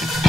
Bye.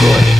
Good.